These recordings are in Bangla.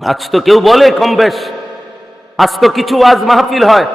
আজ তো কেউ বলে কম বেশ। আজ তো কিছু আজ মাহফিল হয়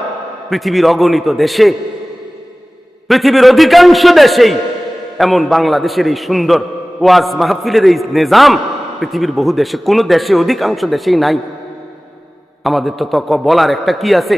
পৃথিবীর অগণিত দেশে, পৃথিবীর অধিকাংশ দেশেই এমন বাংলাদেশের এই সুন্দর ওয়াজ মাহফিলের এই নিজাম পৃথিবীর বহু দেশে, কোনো দেশে, অধিকাংশ দেশেই নাই। আমাদের তো তক বলার একটা কি আছে?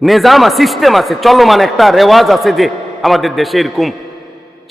নিজাম সিস্টেম আছে, চলমান একটা রেওয়াজ আছে যে আমাদের দেশে এরকম।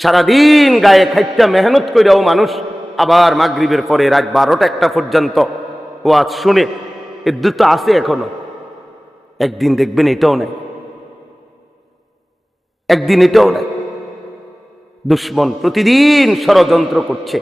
সারাদিন গায়ে খাইটা মেহনত কইরাও মানুষ আবার মাগরিবের পরে রাত বারোটা একটা পর্যন্ত ওয়াজ শুনে, এ দুটো আছে এখনও। একদিন দেখবেন এটাও নাই। একদিন এটাও নাই। দুশ্মন প্রতিদিন ষড়যন্ত্র করছে।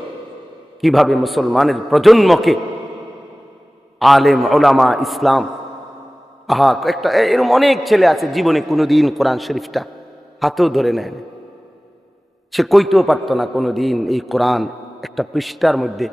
কীভাবে মুসলমানের প্রজন্মকে? আলেম ওলামা ইসলাম। আহা একটা এ- এরকম অনেক ছেলে আছে জীবনে কোনোদিন কোরআন শরীফটা হাতেও ধরে নেয় না। সে কইতেও পারতো না কোনোদিন এই কোরআন একটা পৃষ্ঠার মধ্যে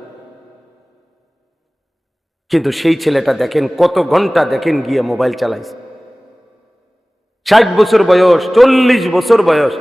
কিন্তু সেই ছেলেটা দেখেন, কত ঘণ্টা দেখেন গিয়ে মোবাইল চালাইছে। ষাট বছর বয়স, চল্লিশ বছর বয়স,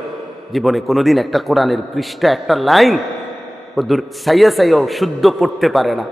জীবনে কোনোদিন একটা কোরআনের পৃষ্ঠা, একটা লাইন ও দূর সাইয়া সাইয়াও শুদ্ধ পড়তে পারে না।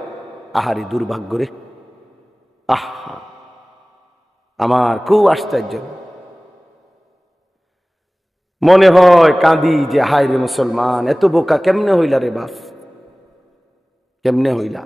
আহারি দুর্ভাগ্য রে। আহা, আমার খুব আশ্চর্য। মনে হয় কাঁদি যে হায় রে মুসলমান, এত বোকা কেমনে হইলা রে বাপ? কেমনে হইলা?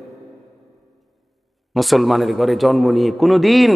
মুসলমানের ঘরে জন্ম নিয়ে কোনোদিন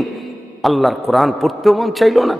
আল্লাহর কোরআন পড়তেও মন চাইলো না,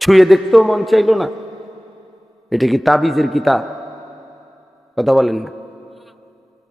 ছুঁয়ে দেখতেও মন চাইলো না। এটা কি তাবিজের কিতাব? কথা বলেন না।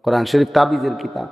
কোরআন শরীফ তাবিজের কিতাব।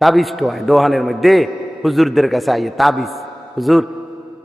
তাবিজ তো হয়, দোহানের মধ্যে হুজুরদের কাছে আইয়ে তাবিজ। হুজুর,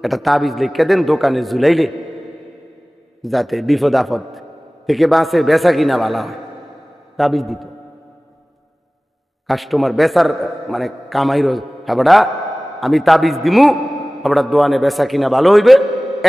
একটা তাবিজ লিখে দেন দোকানে ঝুলাইলে, যাতে বিপদ আপদ থেকে বাঁচে, বেচা কিনা ভালো হয়। তাবিজ দিত। কাস্টমার বেচার মানে কামাই হাবড়া, আমি তাবিজ দিমু, হাবড়া দোয়ানে বেচা কিনা ভালো হইবে।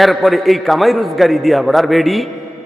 এরপরে এই কামাই রোজগারি দিয়ে হাবড়ার বেডি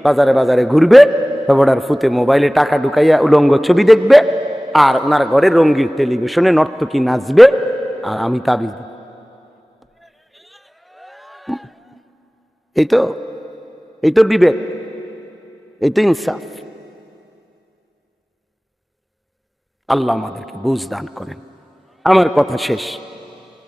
বাজারে বাজারে ঘুরবে, হাবড়ার ফুতে মোবাইলে টাকা ঢুকাইয়া উলঙ্গ ছবি দেখবে, আর ওনার ঘরে রঙ্গিন টেলিভিশনে নর্তকী নাচবে, আর আমি তাবিজ এই তো এই তো বিবেক এই তো ইনসাফ। আল্লাহ আমাদেরকে বুঝ দান করেন। আমার কথা শেষ।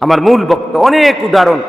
আমার মূল বক্ত অনেক উদাহরণ।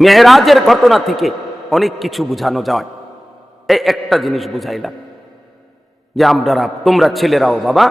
মেহরাজের ঘটনা থেকে অনেক কিছু বোঝানো যায়। এই একটা জিনিস বুঝাইলাম। যে আমরা তোমরা ছেলেরাও বাবা,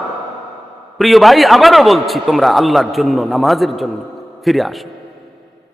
প্রিয় ভাই, আবারও বলছি, তোমরা আল্লাহর জন্য, নামাজের জন্য ফিরে আসো।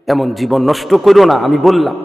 এমন জীবন নষ্ট করো না, আমি বললাম।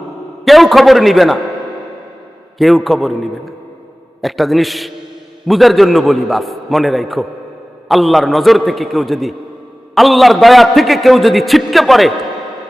কেউ খবর নিবে না। কেউ খবর নিবে না। একটা জিনিস বুঝার জন্য বলি, বাপ, মনে রাখো আল্লাহর নজর থেকে কেউ যদি, আল্লাহর দয়া থেকে কেউ যদি ছিটকে পড়ে,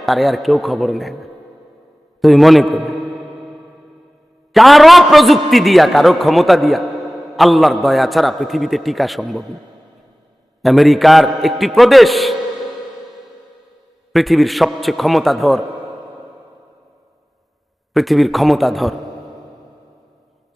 তারে আর কেউ খবর নেয় না। তুমি মনে করো, কারও প্রযুক্তি দিয়া, কারও ক্ষমতা দিয়া, আল্লাহর দয়া ছাড়া পৃথিবীতে টিকা সম্ভব না। আমেরিকার একটি প্রদেশ, পৃথিবীর সবচেয়ে ক্ষমতাধর, পৃথিবীর ক্ষমতাধর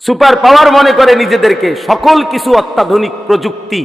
সুপার পাওয়ার মনে করে নিজেদেরকে সকল কিছু অত্যাধুনিক প্রযুক্তি,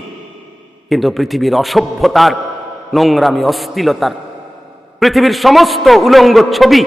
কিন্তু পৃথিবীর অসভ্যতার, নোংরামি, অস্থিলতার, পৃথিবীর সমস্ত উলঙ্গ ছবি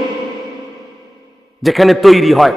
যেখানে তৈরি হয়,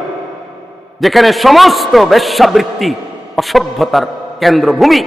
যেখানে সমস্ত বেশ্যাবৃত্তি, অসভ্যতার কেন্দ্রভূমি,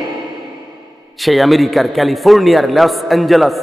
সেই আমেরিকার ক্যালিফোর্নিয়ার, লস অ্যাঞ্জেলাস,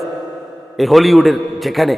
এই হলিউডের যেখানে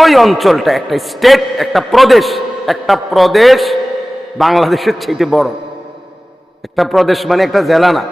ওই অঞ্চলটা একটা স্টেট, একটা প্রদেশ একটা প্রদেশ বাংলাদেশের চাইতে বড়। একটা প্রদেশ মানে একটা জেলা না।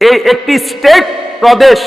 এই একটি স্টেট প্রদেশ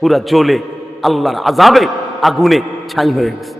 পুরা জ্বলে, আল্লাহর আজাবে আগুনে ছাই হয়ে গেছে।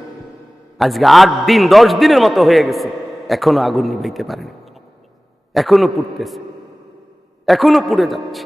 আজকে আট দিন, দশ দিনের মতো হয়ে গেছে, এখনও আগুন নিভাইতে পারেনি এখনও পুড়তেছে। এখনও পুড়ে যাচ্ছে।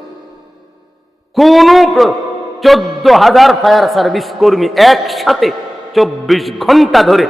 কোন চোদ্দ হাজার ফায়ার সার্ভিস কর্মী একসাথে চব্বিশ ঘণ্টা ধরে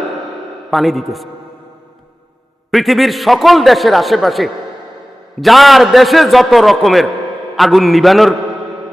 পানি দিতেছে। পৃথিবীর সকল দেশের আশেপাশে, যার দেশে যত রকমের আগুন নিবানোর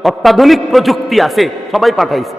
অত্যাধুনিক প্রযুক্তি আছে, সবাই পাঠাইছে।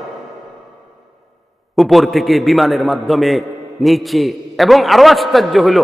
উপর থেকে বিমানের মাধ্যমে নিচে এবং আরও আশ্চর্য হলো,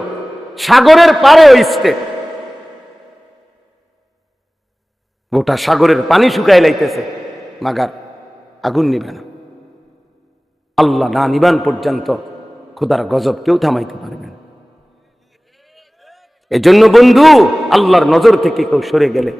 সাগরের পারে ওই স্টেট গোটা সাগরের পানি শুকাই লাইতেছে, মাগার আগুন নিবে না আল্লাহ না নিবান পর্যন্ত খোদার গজব কেউ থামাইতে পারবে না। এজন্য বন্ধু, আল্লাহর নজর থেকে কেউ সরে গেলে।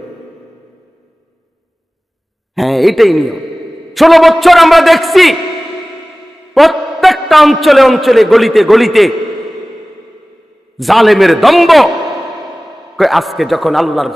হ্যাঁ এটাই নিয়ম। ষোলো বছর আমরা দেখছি, প্রত্যেকটা অঞ্চলে অঞ্চলে, গলিতে গলিতে জালেমের দম্ব আজকে যখন আল্লাহর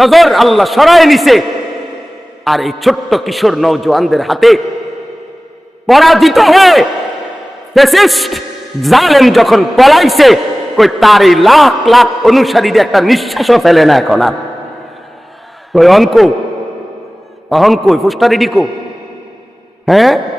নজর আল্লাহ সরায় নিছে, আর এই ছোট্ট কিশোর নৌজওয়ানদের হাতে পরাজিত হয়ে জালেম যখন পলাইছে, কই তার এই লাখ লাখ অনুসারীদের একটা নিঃশ্বাসও ফেলে না এখন আর। কই, অঙ্ক? অহন কই কো। হ্যাঁ?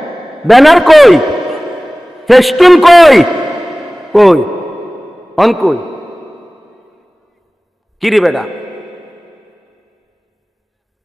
ব্যানার কই? ফেস্টুন কই? কই? অন কিরে বেটা?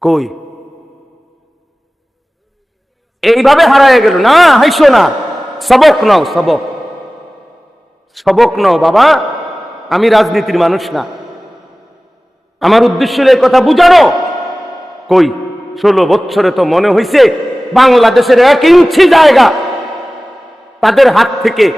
কই? এইভাবে হারায় গেল না? হাইসো না। সবক নাও, সবক। সবক নাও, বাবা। আমি রাজনীতির মানুষ না। আমার উদ্দেশ্য এই কথা বুঝানো। কই, ষোলো বছরে তো মনে হইছে বাংলাদেশের এক ইঞ্চি জায়গা তাদের হাত থেকে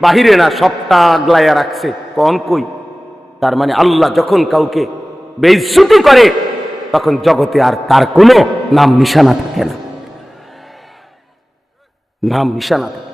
বাহিরে না সবটা আগলাইয়া রাখছে। কন কই? তার মানে আল্লাহ যখন কাউকে বেইজ্জতি করে, তখন জগতে আর তার কোনো নাম নিশানা থাকে না। নাম নিশানা থাকে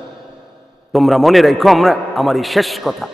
তোমরা মনে রাখো, আমরা আমার এই শেষ কথা।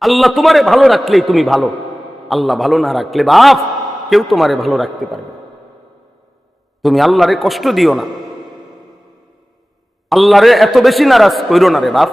আল্লাহ তোমারে ভালো রাখলেই তুমি ভালো। আল্লাহ ভালো না রাখলে বাপ, কেউ তোমারে ভালো রাখতে পারবে তুমি আল্লাহরে কষ্ট দিও না। আল্লাহরে এত বেশি নারাজ কইরো না রে বাপ।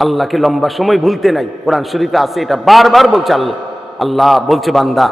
আল্লাহকে লম্বা সময় ভুলতে নাই। কোরআন শরীফে আছে, এটা বারবার বলছে আল্লাহ। আল্লাহ বলছে, বান্দা,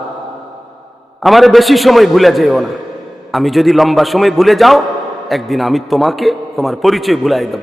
আমারে বেশি সময় ভুলে যেও না। আমি যদি লম্বা সময় ভুলে যাও একদিন আমি তোমাকে তোমার পরিচয় ভুলাই দেব।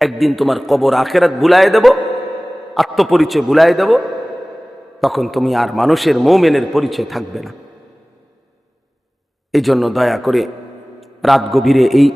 একদিন তোমার কবর আখেরাত ভুলাই দেব, আত্মপরিচয় ভুলাই দেব, তখন তুমি আর মানুষের মৌমেনের পরিচয় থাকবে না। এই জন্য দয়া করে রাত গভীরে এই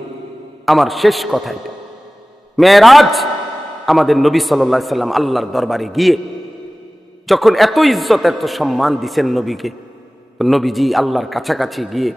আমার শেষ কথা এটা। মেয়েরাজ আমাদের নবী সাল্লাম আল্লাহর দরবারে গিয়ে যখন এত ইজ্জত, এত সম্মান দিছেন নবীকে নবীজি আল্লাহর কাছাকাছি গিয়ে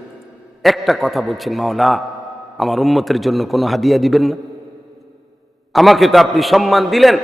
একটা কথা বলছেন, মাওলা, আমার উম্মতের জন্য কোনো হাদিয়া দিবেন না। আমাকে তো আপনি সম্মান দিলেন।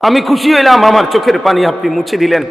আমি খুশি হইলাম, আমার চোখের পানি আপনি মুছে দিলেন।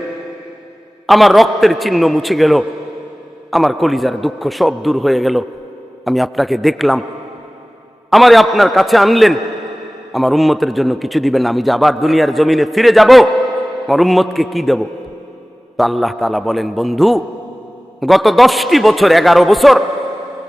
আমার রক্তের চিহ্ন মুছে গেল। আমার কলিজার দুঃখ সব দূর হয়ে গেল। আমি আপনাকে দেখলাম। আমারে আপনার কাছে আনলেন। আমার উম্মতের জন্য কিছু দিবেন। আমি যে আবার দুনিয়ার জমিনে ফিরে যাব, আমার উম্মতকে কি দেব? তো আল্লাহ তালা বলেন, বন্ধু, গত দশটি বছর, এগারো বছর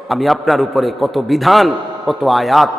আমি আপনার উপরে কত বিধান, কত আয়াত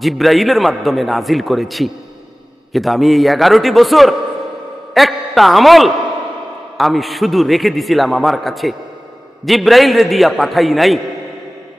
জিব্রাইলের মাধ্যমে নাজিল করেছি। কিন্তু আমি এই এগারোটি বছর একটা আমল আমি শুধু রেখে দিছিলাম আমার কাছে। জিব্রাইল রে দিয়া পাঠাই নাই।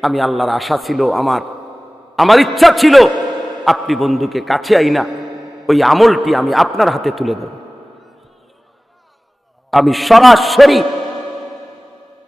আমি আল্লাহর আশা ছিল, আমার আমার ইচ্ছা ছিল, আপনি বন্ধুকে কাছে আইনা, ওই আমলটি আমি আপনার হাতে তুলে দেব আমি সরাসরি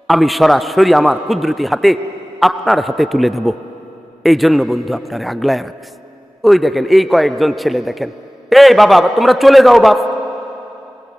আমি সরাসরি আমার কুদরতি হাতে আপনার হাতে তুলে দেব। এই জন্য বন্ধু, আপনার আগলায় রাখছে। ওই দেখেন, এই কয়েকজন ছেলে দেখেন। এই বাবা, তোমরা চলে যাও বাপ।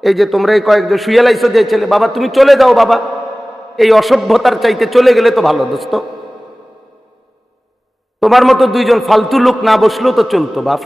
এই যে তোমরা এই কয়েকজন শুয়ে লাইছো যে ছেলে, বাবা, তুমি চলে যাও বাবা। এই অসভ্যতার চাইতে চলে গেলে তো ভালো, দোস্ত। তোমার মতো দুইজন ফালতু লোক না বসলেও তো চলতো বাপ।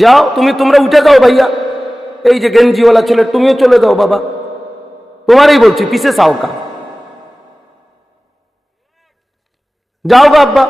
যাও, তুমি, তোমরা উঠে যাও ভাইয়া। এই যে গেঞ্জিওয়ালা ছেলে, তুমিও চলে যাও বাবা। তোমারই বলছি পিছে চাও কা যাও গা আব্বা,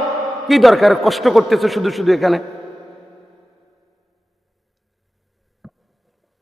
কি দরকার? কষ্ট করতেছো শুধু শুধু এখানে।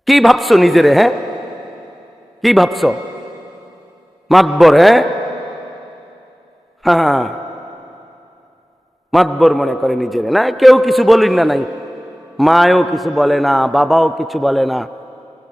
কি ভাবছ নিজেরে হ্যাঁ? কি ভাবছ? মাতবর হ্যাঁ? হ্যাঁ মাতবর মনে করে নিজেরে। না, কেউ কিছু বলিন না নাই। মায়ও কিছু বলে না, বাবাও কিছু বলে না,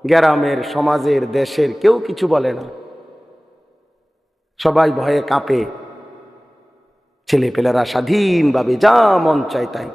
গ্রামের, সমাজের, দেশের কেউ কিছু বলে না। সবাই ভয়ে কাঁপে। ছেলেপেলেরা স্বাধীনভাবে যা মন চায় তাই।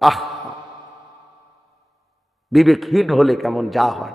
আহ। বিবেকহীন হলে কেমন যা হয়।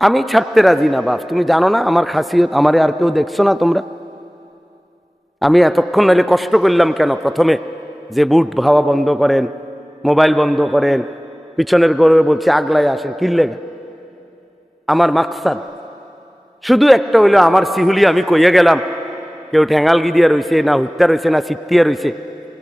আমি ছাড়তে রাজি না, বাপ। তুমি জানো না, আমার খাসিয়ত, আমারে আর কেউ দেখছ না তোমরা? আমি এতক্ষণ নাহলে কষ্ট করলাম কেন? প্রথমে যে বুট ভাওয়া বন্ধ করেন, মোবাইল বন্ধ করেন, পিছনের গরুয়ে বলছি, আগলায় আসেন কিল্লেগা আমার মাকসাদ, শুধু একটা হইল, আমার সিহুলি, আমি কইয়া গেলাম, কেউ ঠ্যাঙ্গালগি দিয়ে রইছে, না হুত্যা রইছে, না সিত্তিয়া রইছে,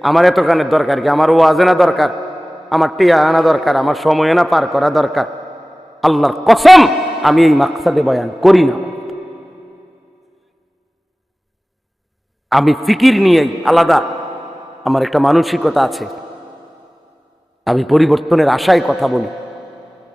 আমার এত কানের দরকার কি? আমার ওয়াজে না দরকার, আমার টিয়া আনা দরকার, আমার সময় না পার করা দরকার? আল্লাহর কসম, আমি এই মাকসাদে বয়ান করি না। আমি ফিকির নিয়েই আলাদা। আমার একটা মানসিকতা আছে। আমি পরিবর্তনের আশায় কথা বলি।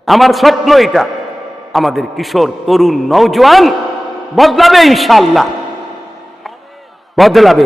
আমার স্বপ্ন এটা। আমাদের কিশোর, তরুণ নৌজওয়ান বদলাবে ইনশাল্লাহ বদলাবে।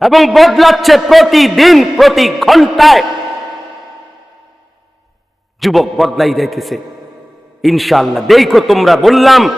এবং বদলাচ্ছে প্রতিদিন, প্রতি ঘন্টায়। যুবক বদলাই যাইতেছে। ইনশাল্লাহ দেখো তোমরা বললাম,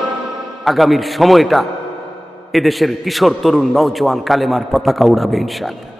আগামীর সময়টা এদেশের কিশোর, তরুণ নৌজওয়ান কালেমার পতাকা উড়াবে ইনশাল্লাহ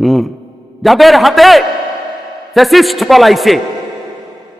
হুম। যাদের হাতে পলাইছে,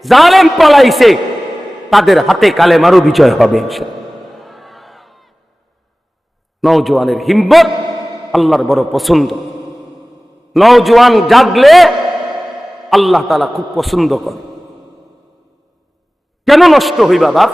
জালেম পলাইছে, তাদের হাতে কালেমারও বিজয় হবে ইনশাল্লাহ নৌজওয়ানের হিম্মত আল্লাহর বড় পছন্দ। নৌজওয়ান জাগলে আল্লাহ তালা খুব পছন্দ করে। কেন নষ্ট হইবা বাপ?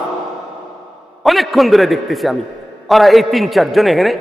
অনেকক্ষণ ধরে দেখতেছি আমি। ওরা এই তিন, চারজন এখানে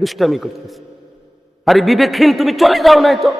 দুষ্টামি করতেছে। আরে বিবেকহীন, তুমি চলে যাও নাই তো।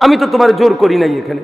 আমি তো তোমার জোর করি নাই এখানে।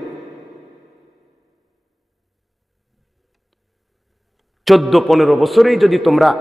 চোদ্দ, পনেরো বছরেই যদি তোমরা,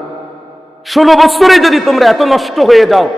ষোলো বছরে যদি তোমরা এত নষ্ট হয়ে যাও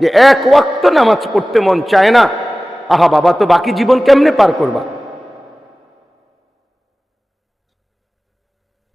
যে এক ওয়াক্ত নামাজ পড়তে মন চায় না, আহা বাবা, তো বাকি জীবন কেমনে পার করবা?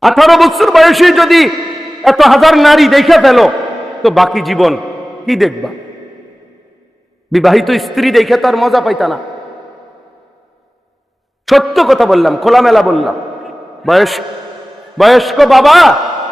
আঠারো বছর বয়সে যদি এত হাজার নারী দেখে ফেলো, তো বাকি জীবন কি দেখবা? বিবাহিত স্ত্রী দেখে তার মজা পাইতা না। সত্য কথা বললাম, খোলামেলা বললাম। বয়স, বয়স্ক বাবা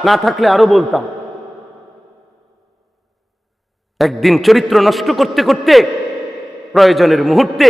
না থাকলে আরও বলতাম। একদিন চরিত্র নষ্ট করতে করতে প্রয়োজনের মুহূর্তে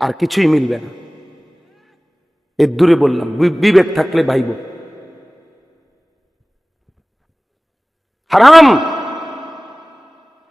আর কিছুই মিলবে না। এর দূরে বললাম বিবেক থাকলে ভাইব। হারাম!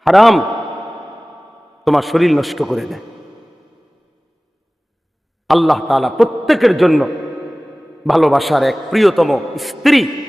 হারাম! তোমার শরীর নষ্ট করে দেয়। আল্লাহ তাআলা প্রত্যেকের জন্য ভালোবাসার এক প্রিয়তম স্ত্রী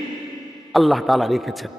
আল্লাহ তাআলা রেখেছেন।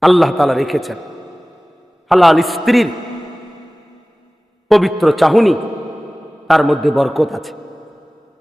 আল্লাহ তালা রেখেছেন। হালাল স্ত্রীর পবিত্র চাহুনি তার মধ্যে বরকত আছে,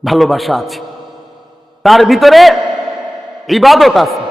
ভালোবাসা আছে। তার ভিতরে ইবাদত আছে।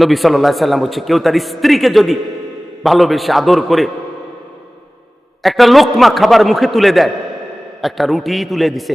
নবী সাল্লাহ সাল্লাম হচ্ছে কেউ তার স্ত্রীকে যদি ভালোবেসে, আদর করে একটা লোকমা খাবার মুখে তুলে দেয়, একটা রুটি তুলে দিছে,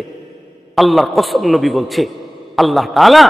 আল্লাহর কসম নবী বলছে, আল্লাহ তাআলা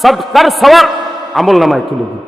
সদকার সওয়াব আমল নামায় তুলে দিন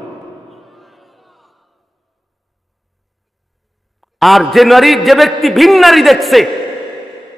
আর যে নারী, যে ব্যক্তি ভিন নারী দেখছে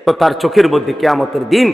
তো তার চোখের মধ্যে কেয়ামতের দিন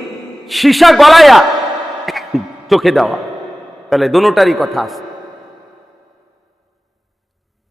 সীসা গলায়া চোখে দেওয়া। তাহলে দোনোটারই কথা আছে।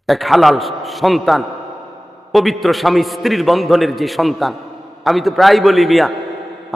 এক হালাল সন্তান, পবিত্র স্বামী স্ত্রীর বন্ধনের যে সন্তান। আমি তো প্রায় বলি, মিয়া,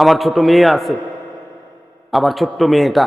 আমার ছোট মেয়ে আছে, আমার ছোট্ট মেয়েটা।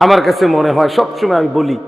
আমার কাছে মনে হয় সবসময় আমি বলি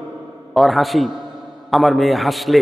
আর হাসি, আমার মেয়ে হাসলে,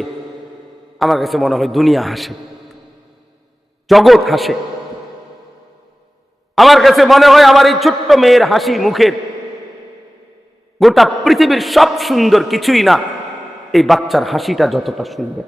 আমার কাছে মনে হয় দুনিয়া হাসে, জগৎ হাসে। আমার কাছে মনে হয় আমার এই ছোট্ট মেয়ের হাসি মুখের গোটা পৃথিবীর সব সুন্দর কিছুই না, এই বাচ্চার হাসিটা যতটা সুন্দর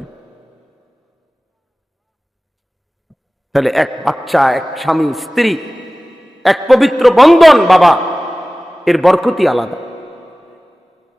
তাহলে এক বাচ্চা, এক স্বামী, স্ত্রী, এক পবিত্র বন্ধন, বাবা, এর বরকতি আলাদা।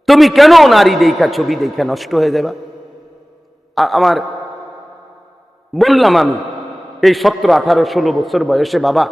তুমি কেন নারী দেখা, ছবি দেখা নষ্ট হয়ে যাবা? আমার বললাম আমি, এই সতেরো, আঠারো, ষোলো বছর বয়সে বাবা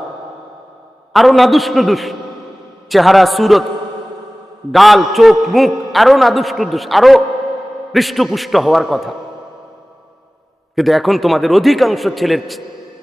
আরও নাদুস নুদুস চেহারা, সুরত, গাল, চোখ, মুখ, আরও নাদুস নুদুস আরও হৃষ্টপুষ্ট হওয়ার কথা। কিন্তু এখন তোমাদের অধিকাংশ ছেলের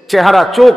চেহারা, চোখ,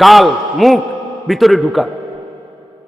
গাল, মুখ ভিতরে ঢুকা।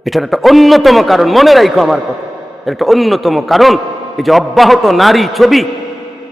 এটার একটা অন্যতম কারণ, মনে রাখো আমার কথা। একটা অন্যতম কারণ, এই যে অব্যাহত নারী ছবি,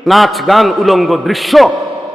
নাচ, গান, উলঙ্গ দৃশ্য,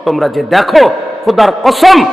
তোমরা যে দেখো, খোদার কসম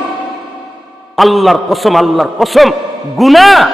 আল্লাহর কসম আল্লাহর কসম গুনা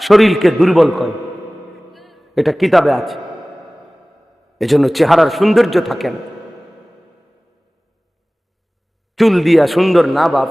শরীরকে দুর্বল করে। এটা কিতাবে আছে। এজন্য চেহারার সৌন্দর্য থাকে না। চুল দিয়া সুন্দর না বাপ।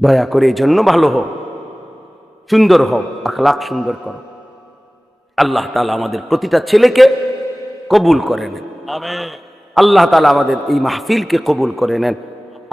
দয়া করে এই জন্য ভালো হোক সুন্দর হও আখলাখ সুন্দর করো। আল্লাহ তালা আমাদের প্রতিটা ছেলেকে কবুল করে নেন। আল্লাহ তালা আমাদের এই মাহফিলকে কবুল করে নেন।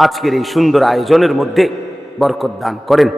আজকের এই সুন্দর আয়োজনের মধ্যে বরকত দান করেন।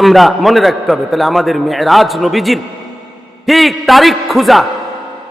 আমরা মনে রাখতে হবে, তাহলে আমাদের মেয়েরাজ নবীজির ঠিক তারিখ খুঁজা,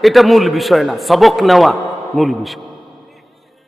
এটা মূল বিষয় না, সবক নেওয়া মূল বিষয়।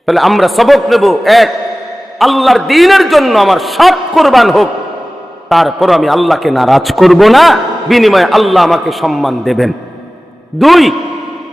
তাহলে আমরা সবক নেব, এক, আল্লাহর দিনের জন্য আমার সব কোরবান হোক তারপর আমি আল্লাহকে নারাজ করব না, বিনিময়ে আল্লাহ আমাকে সম্মান দেবেন। দুই,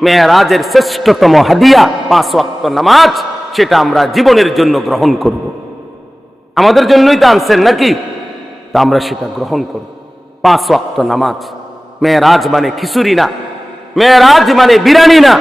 মেয়েরাজের শ্রেষ্ঠতম হাদিয়া, পাঁচ ওয়াক্ত নামাজ, সেটা আমরা জীবনের জন্য গ্রহণ করব। আমাদের জন্যই তো আনছেন নাকি? তা আমরা সেটা গ্রহণ করব। পাঁচ ওয়াক্ত নামাজ। মেয়েরাজ মানে খিচুড়ি না। মেয়েরাজ মানে বিরানি না।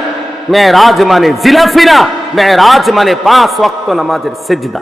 মেয়েরাজ মানে জিলাফি না। মেয়েরাজ মানে পাঁচ ওয়াক্ত নামাজের সেজদা।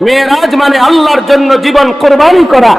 মেয়েরাজ মানে আল্লাহর জন্য জীবন কোরবানি করা।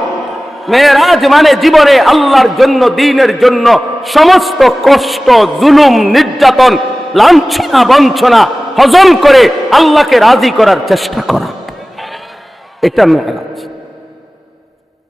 মেয়েরাজ মানে জীবনে আল্লাহর জন্য, দিনের জন্য সমস্ত কষ্ট, জুলুম, নির্যাতন, লাঞ্ছনা, বঞ্চনা হজম করে আল্লাহকে রাজি করার চেষ্টা করা। এটা মেয়েরাজ।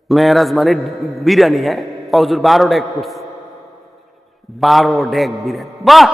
মেয়েরাজ মানে বিরিয়ানি হ্যাঁ? হজুর, বারো ডেক করছে। বারো ডেক বিরিয়ানি। বাহ!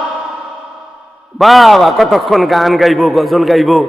বাবা, কতক্ষণ গান গাইবো, গজল গাইবো?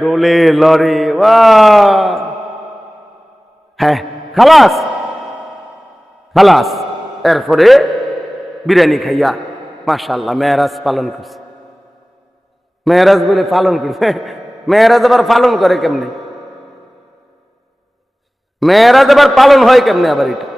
ডোলে লরে হ্যাঁ খালাস! খালাস! এরপরে বিরিয়ানি খাইয়া মাশাল্লাহ মেয়েরাজ পালন করছে। মেয়েরাজ বলে পালন করছে। মেয়েরাজ আবার পালন করে কেমনে? মেয়েরাজ আবার পালন হয় কেমনে আবার এটা?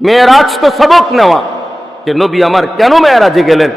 মেয়েরাজ তো সবক নেওয়া যে নবী আমার কেন মেয়েরাজে গেলেন?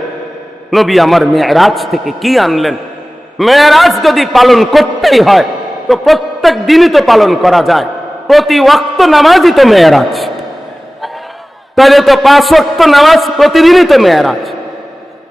নবী আমার মেয়েরাজ থেকে কি আনলেন? মেয়েরাজ যদি পালন করতেই হয়, তো প্রত্যেক দিনই তো পালন করা যায়। প্রতি ওয়াক্ত নামাজই তো মেয়েরাজ। তাহলে তো পাঁচ ওয়াক্ত নামাজ প্রতিদিনই তো মেয়েরাজ।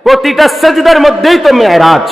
প্রতিটা সেজদার মধ্যেই তো মেয়েরাজ।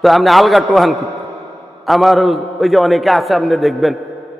তো আপনি আলগা টোহান আমার ওই যে অনেকে আছে, আপনি দেখবেন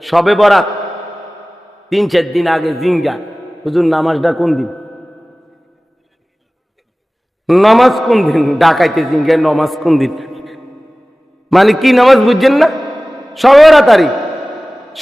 সবে বরাত। তিন চার দিন আগে জিঙ্গা। হুজুর, নামাজটা কোন দিন? নামাজ কোন দিন? ডাকাইতে জিঙ্গায় নামাজ কোন দিন? মানে কি নামাজ বুঝছেন না? সবে বরাতারি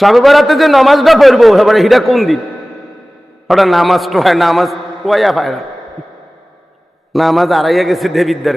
সবে বরাতে যে নামাজটা পড়ব, এবারে হিটা কোন দিন? ওটা নামাজ টোয়ায় নামাজ টোয়া পায় নামাজ আড়াইয়া গেছে দেবিদ্দার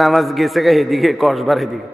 নামাজ গেছে গে হেদিকে কসবার হেদিকে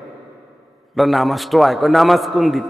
ওটা নামাজ টোয়ায় নামাজ কোন দিন?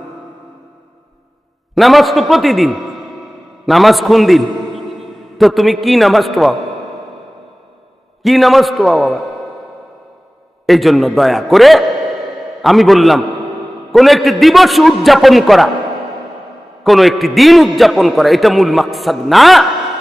নামাজ তো প্রতিদিন। নামাজ কোন দিন? তো তুমি কি নামাজ টোয়াও কি নামাজ টোয়াও বাবা? এই জন্য দয়া করে আমি বললাম, কোন একটি দিবস উদযাপন করা, কোন একটি দিন উদযাপন করা, এটা মূল মাকসাদ না,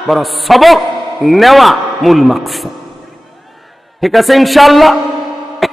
বরং সবক নেওয়া মূল মাকসাদ। ঠিক আছে ইনশাল্লাহ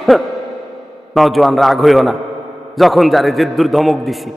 নজওয়ান রাগ হইও না। যখন যারে জেদ্দুর ধমক দিছি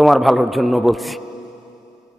তোমার ভালোর জন্য বলছি।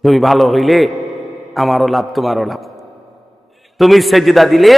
তুমি ভালো হইলে আমারও লাভ, তোমারও লাভ। তুমি সেজিদা দিলে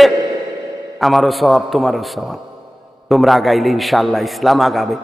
আমারও স্বভাব তোমারও স্বভাব তোমরা আগাইলে ইনশাল্লাহ ইসলাম আগাবে।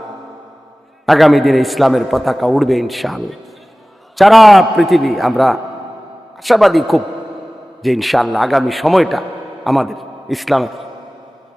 আগামী দিনে ইসলামের পতাকা উড়বে ইনশাআল্লাহ। সারা পৃথিবী আমরা আশাবাদী খুব যে ইনশাল্লাহ আগামী সময়টা আমাদের ইসলামের।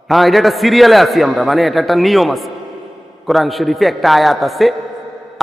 হ্যাঁ এটা একটা সিরিয়ালে আছি আমরা মানে এটা একটা নিয়ম আছে। কোরআন শরীফে একটা আয়াত আছে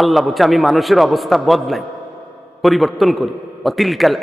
আল্লাহ বলছে, আমি মানুষের অবস্থা বদলাই, পরিবর্তন করি। অতিলকাল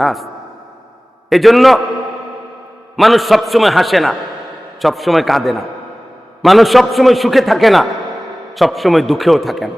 নাস। এজন্য মানুষ সবসময় হাসে না, সবসময় কাঁদে না। মানুষ সবসময় সুখে থাকে না, সবসময় দুঃখেও থাকে না।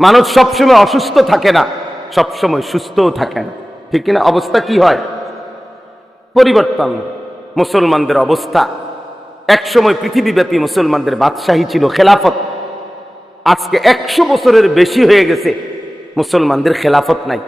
মানুষ সবসময় অসুস্থ থাকে না, সবসময় সুস্থও থাকে না। ঠিক কিনা? অবস্থা কি হয়? পরিবর্তন। মুসলমানদের অবস্থা। একসময় পৃথিবীব্যাপী মুসলমানদের বাদশাহী ছিল খেলাফত। আজকে একশো বছরের বেশি হয়ে গেছে। মুসলমানদের খেলাফত নাই।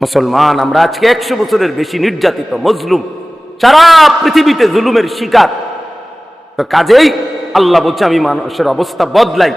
মুসলমান, আমরা আজকে একশো বছরের বেশি নির্যাতিত, মজলুম। সারা পৃথিবীতে জুলুমের শিকার। তো কাজেই আল্লাহ বলছে, আমি মানুষের অবস্থা বদলাই।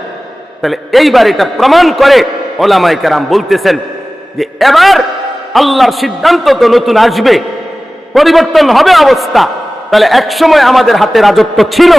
তাহলে এইবার এটা প্রমাণ করে ওলামাই কারাম বলতেছেন যে, এবার আল্লাহর সিদ্ধান্ত তো নতুন আসবে, পরিবর্তন হবে অবস্থা। তাহলে একসময় আমাদের হাতে রাজত্ব ছিল,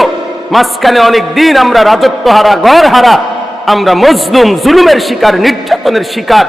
মাঝখানে অনেক দিন আমরা রাজত্ব হারা ঘর হারা আমরা মজলুম জুলুমের শিকার, নির্যাতনের শিকার।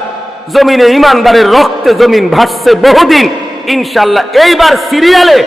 জমিনে ইমানদারের রক্তে জমিন ভাসছে বহুদিন। ইনশাল্লাহ এইবার সিরিয়ালে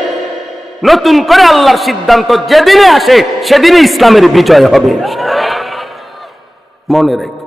নতুন করে আল্লাহর সিদ্ধান্ত যেদিনে আসে, সেদিনই ইসলামের বিজয় হবে। মনে রেখো।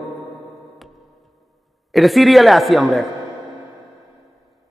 এটা সিরিয়ালে আসি আমরা এখন।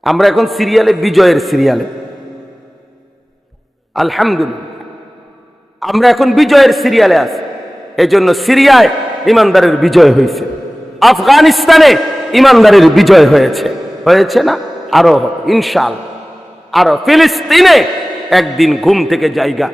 আমরা এখন সিরিয়ালে, বিজয়ের সিরিয়ালে। আলহামদুলিল্লাহ। আমরা এখন বিজয়ের সিরিয়ালে আছি। এই জন্য সিরিয়ায় ইমানদারের বিজয় হয়েছে। আফগানিস্তানে ইমানদারের বিজয় হয়েছে। হয়েছে না? আরও ইনশাল। আরও। ফিলিস্তিনে একদিন ঘুম থেকে জায়গা।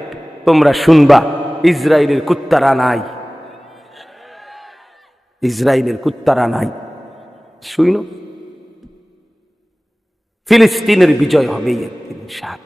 তোমরা শুনবা ইসরায়েলের কুত্তারা নাই। ইসরায়েলের কুত্তারা নাই। শুইন। ফিলিস্তিনের বিজয় হবেই একদিন, ইনশাল।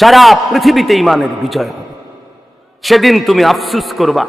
সারা পৃথিবীতে ইমানের বিজয় হবে। সেদিন তুমি আফসুস করবা।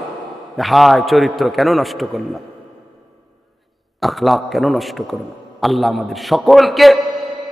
হায়, চরিত্র কেন নষ্ট করলাম আখলাক কেন নষ্ট করলাম আল্লাহ আমাদের সকলকে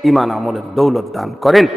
ইমান আমলের দৌলত দান করেন।